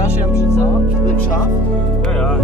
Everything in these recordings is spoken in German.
Ja się przyca. Przyca. Ja, ja.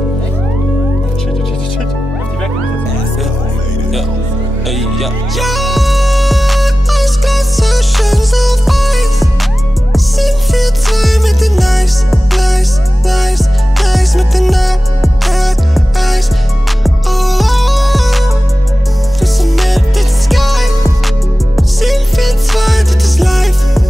Siedzi, siedzi, siedzi. Ja, ja, ja.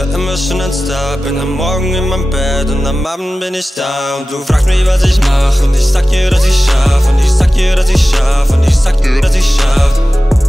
war immer schon ein Star Bin am Morgen in meinem Bett und am Abend bin ich da. Und du fragst mich, was ich mach. Und ich sag dir, dass ich schaff Und ich sag dir, dass ich schaff Und ich sag dir, dass ich schaff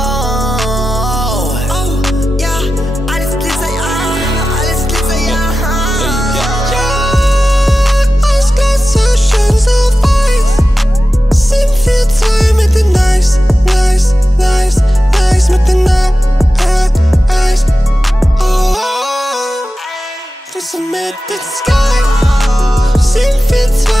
the sky. Seems